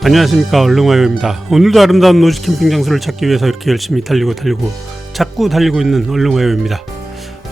안녕하십니까 얼른와요입니다. 오늘도 아름다운 노지 캠핑 장소를 찾기 위해서 이렇게 열심히 달리고 달리고 자꾸 달리고 있는 얼른와요입니다.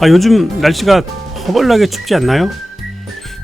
아 요즘 날씨가 허벌나게 춥지 않나요?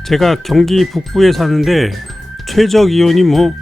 제가 경기 북부에 사는데 최저 기온이 뭐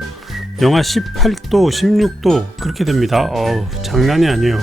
영하 18도, 16도 그렇게 됩니다. 어우 장난이 아니에요.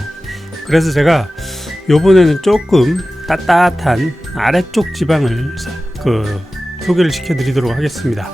그래서 제가 요번에는 조금 따뜻한 아래쪽 지방을 그 소개를 시켜 드리도록 하겠습니다.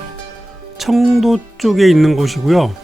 청도 쪽에 있는 곳이고요.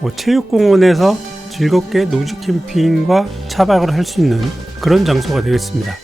어, 체육공원에서 즐겁게 노지 캠핑과 차박을 할 수 있는 그런 장소가 되겠습니다.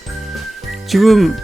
지금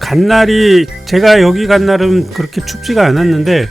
간 날이 제가 여기 간 날은 그렇게 춥지가 않았는데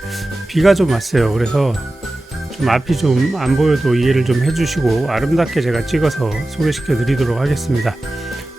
비가 좀 왔어요. 그래서 좀 앞이 좀 안 보여도 이해를 좀 해주시고 아름답게 제가 찍어서 소개시켜 드리도록 하겠습니다.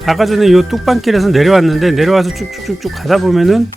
아까 전에 이 뚝방길에서 내려왔는데 내려와서 쭉쭉쭉쭉 가다 보면은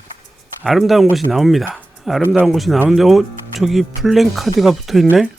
아름다운 곳이 나옵니다. 아름다운 곳이 나오는데 어 저기 플랜카드가 붙어 있네.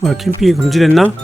뭐 캠핑이 금지됐나?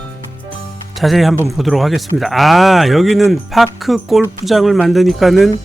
자세히 한번 보도록 하겠습니다. 아 여기는 파크 골프장을 만드니까는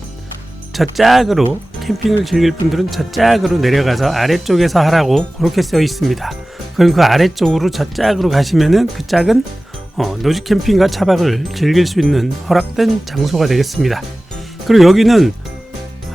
저 짝으로 캠핑을 즐길 분들은 저짝으로 내려가서 아래쪽에서 하라고 그렇게 써 있습니다. 그럼 그 아래쪽으로 저짝으로 가시면은 그 짝은 어, 노지 캠핑과 차박을 즐길 수 있는 허락된 장소가 되겠습니다. 그리고 여기는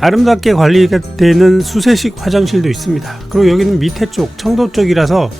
아름답게 관리가 되는 수세식 화장실도 있습니다. 그리고 여기는 밑에 쪽 청도 쪽이라서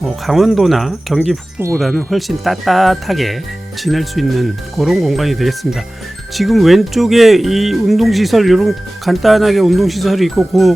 어, 강원도나 경기 북부보다는 훨씬 따뜻하게 지낼 수 있는 그런 공간이 되겠습니다. 지금 왼쪽에 이 운동시설 이런 간단하게 운동시설이 있고 그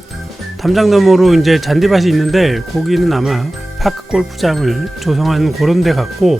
담장 너머로 이제 잔디밭이 있는데 거기는 아마 파크 골프장을 조성하는 그런 데 같고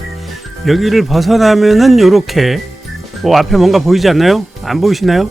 여기를 벗어나면은 요렇게 어, 앞에 뭔가 보이지 않나요? 안 보이시나요?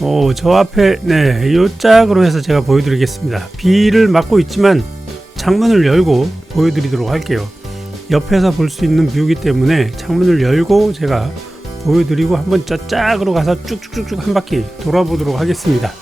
어, 저 앞에 네, 요 짝으로 해서 제가 보여드리겠습니다. 비를 맞고 있지만 창문을 열고 보여드리도록 할게요. 옆에서 볼 수 있는 뷰이기 때문에 창문을 열고 제가 보여드리고 한번 저 짝으로 가서 쭉쭉쭉쭉 한 바퀴 돌아보도록 하겠습니다.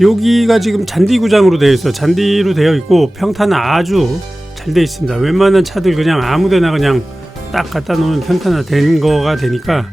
여기가 지금 잔디구장으로 되어 있어. 잔디로 되어 있고 평탄은 아주 잘 되어 있습니다. 웬만한 차들 그냥 아무데나 그냥 딱 갖다 놓으면 평탄화 된 거가 되니까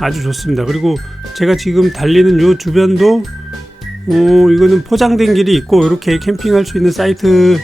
아주 좋습니다. 그리고 제가 지금 달리는 요 주변도 어, 이거는 포장된 길이 있고 이렇게 캠핑할 수 있는 사이트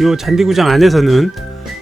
요 잔디구장 안에서는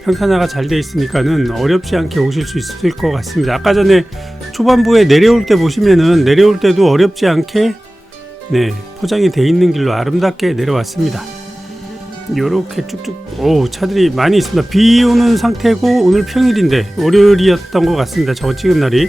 평탄화가 잘 돼 있으니까는 어렵지 않게 오실 수 있을 것 같습니다. 아까 전에 초반부에 내려올 때 보시면은 내려올 때도 어렵지 않게 네 포장이 돼 있는 길로 아름답게 내려왔습니다. 요렇게 쭉쭉 오 차들이 많이 있습니다. 비 오는 상태고 오늘 평일인데 월요일이었던 것 같습니다. 저거 찍은 날이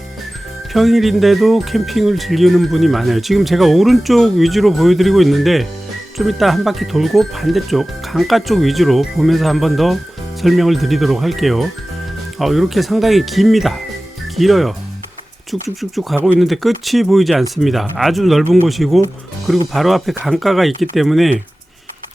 평일인데도 캠핑을 즐기는 분이 많아요. 지금 제가 오른쪽 위주로 보여드리고 있는데 좀 이따 한 바퀴 돌고 반대쪽 강가 쪽 위주로 보면서 한 번 더 설명을 드리도록 할게요. 어, 이렇게 상당히 깁니다. 길어요. 쭉쭉쭉쭉 가고 있는데 끝이 보이지 않습니다. 아주 넓은 곳이고 그리고 바로 앞에 강가가 있기 때문에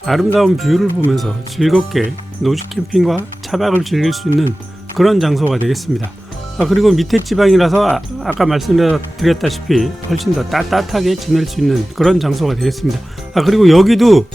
아름다운 뷰를 보면서 즐겁게 노지 캠핑과 차박을 즐길 수 있는 그런 장소가 되겠습니다. 아, 그리고 밑에 지방이라서 아, 아까 말씀드렸다시피 훨씬 더 따뜻하게 지낼 수 있는 그런 장소가 되겠습니다. 아, 그리고 여기도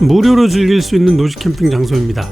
무료로 즐길 수 있는 노지 캠핑 장소입니다.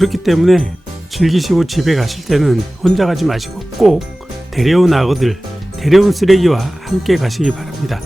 그렇기 때문에 즐기시고 집에 가실 때는 혼자 가지 마시고 꼭 데려온 아거들, 데려온 쓰레기와 함께 가시기 바랍니다.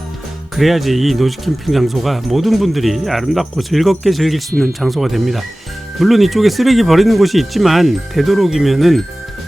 그래야지 이 노지 캠핑 장소가 모든 분들이 아름답고 즐겁게 즐길 수 있는 장소가 됩니다. 물론 이쪽에 쓰레기 버리는 곳이 있지만 되도록이면은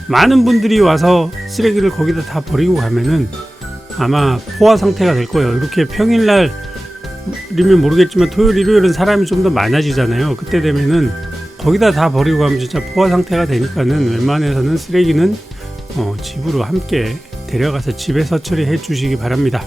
많은 분들이 와서 쓰레기를 거기다 다 버리고 가면은 아마 포화 상태가 될 거예요. 이렇게 평일날이면 모르겠지만 토요일, 일요일은 사람이 좀 더 많아지잖아요. 그때 되면은 거기다 다 버리고 가면 진짜 포화 상태가 되니까는 웬만해서는 쓰레기는 어, 집으로 함께 데려가서 집에서 처리해 주시기 바랍니다.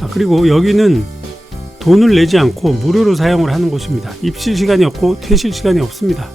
아, 그리고 여기는 돈을 내지 않고 무료로 사용을 하는 곳입니다. 입실 시간이 없고 퇴실 시간이 없습니다.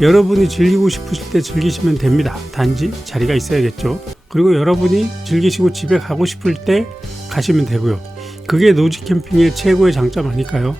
여러분이 즐기고 싶으실 때 즐기시면 됩니다. 단지 자리가 있어야겠죠. 그리고 여러분이 즐기시고 집에 가고 싶을 때 가시면 되고요. 그게 노지 캠핑의 최고의 장점 아닐까요?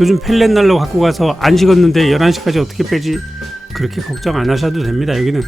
요즘 펠렛 날로 갖고 가서 안 식었는데 11시까지 어떻게 빼지? 그렇게 걱정 안 하셔도 됩니다. 여기는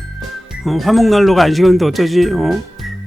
어, 화목 난로가 안 식었는데 어쩌지? 어,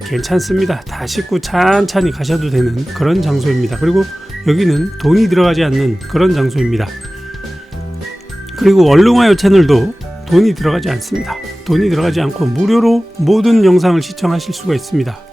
괜찮습니다. 다 씻고 찬찬히 가셔도 되는 그런 장소입니다. 그리고 여기는 돈이 들어가지 않는 그런 장소입니다. 그리고 얼릉화요 채널도 돈이 들어가지 않습니다. 돈이 들어가지 않고 무료로 모든 영상을 시청하실 수가 있습니다.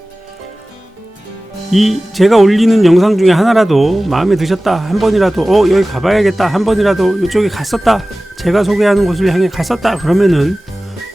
이 제가 올리는 영상 중에 하나라도 마음에 드셨다 한 번이라도 어 여기 가봐야겠다 한 번이라도 이쪽에 갔었다 제가 소개하는 곳을 향해 갔었다 그러면은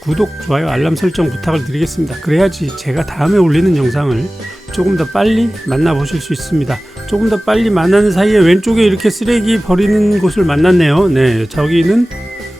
구독 좋아요 알람 설정 부탁을 드리겠습니다. 그래야지 제가 다음에 올리는 영상을 조금 더 빨리 만나보실 수 있습니다. 조금 더 빨리 만나는 사이에 왼쪽에 이렇게 쓰레기 버리는 곳을 만났네요. 네 저기는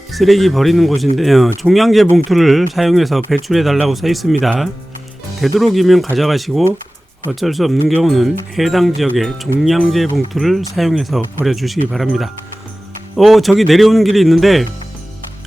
쓰레기 버리는 곳인데 요 종량제 봉투를 사용해서 배출해 달라고 써 있습니다. 되도록이면 가져가시고 어쩔 수 없는 경우는 해당 지역의 종량제 봉투를 사용해서 버려주시기 바랍니다. 어 저기 내려오는 길이 있는데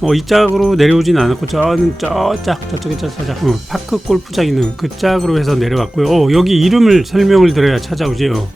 어, 이 짝으로 내려오진 않았고 저는 저 짝 저쪽에 저 짝 어, 파크 골프장 있는 그 짝으로 해서 내려왔고요. 어, 여기 이름을 설명을 드려야 찾아오지. 어.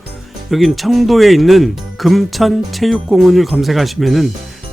여긴 청도에 있는 금천 체육공원을 검색하시면은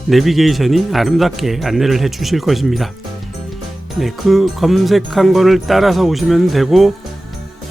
내비게이션이 아름답게 안내를 해 주실 것입니다. 네, 그 검색한 거를 따라서 오시면 되고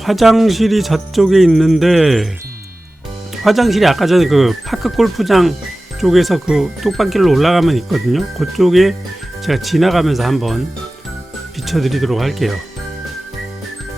화장실이 저쪽에 있는데 화장실이 아까 전에 그 파크 골프장 쪽에서 그 뚝방길로 올라가면 있거든요. 그쪽에 제가 지나가면서 한번 비춰드리도록 할게요.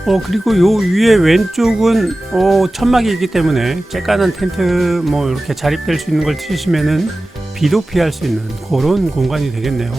어 그리고 요 위에 왼쪽은 어 천막이 있기 때문에 쬐깐한 텐트 뭐 이렇게 자립될 수 있는 걸 트시면은 비도 피할 수 있는 그런 공간이 되겠네요.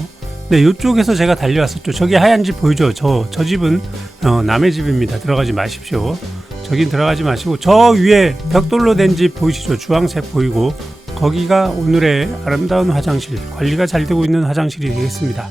네, 이쪽에서 제가 달려왔었죠. 저기 하얀 집 보이죠? 저, 저 집은 어, 남의 집입니다. 들어가지 마십시오. 저긴 들어가지 마시고 저 위에 벽돌로 된 집 보이시죠? 주황색 보이고 거기가 오늘의 아름다운 화장실, 관리가 잘 되고 있는 화장실이 되겠습니다.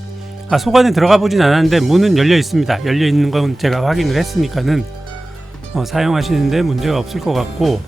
아, 속 안에 들어가 보진 않았는데 문은 열려 있습니다. 열려 있는 건 제가 확인을 했으니까는 어, 사용하시는데 문제가 없을 것 같고